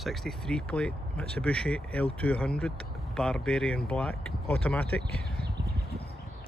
63 plate Mitsubishi L200 Barbarian Black automatic.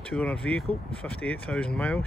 200 vehicle 58,000 miles.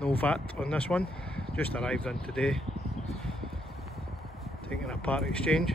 No VAT on this one. Just arrived in today. Taking a part exchange.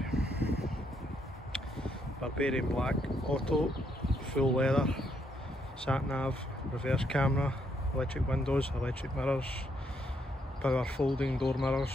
Barbarian Black auto full leather. Sat nav reverse camera electric windows electric mirrors power folding door mirrors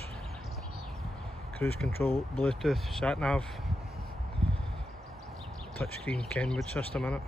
cruise control, Bluetooth, sat nav, touchscreen Kenwood system in it,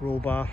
roll bar.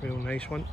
Real nice one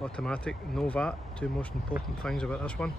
automatic, no VAT, two most important things about this one.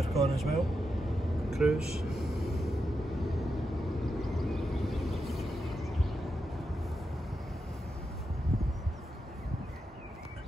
Aircon as well, cruise.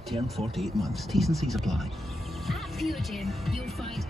Term 48 months. T's and C's apply. At Pure Gym, you'll find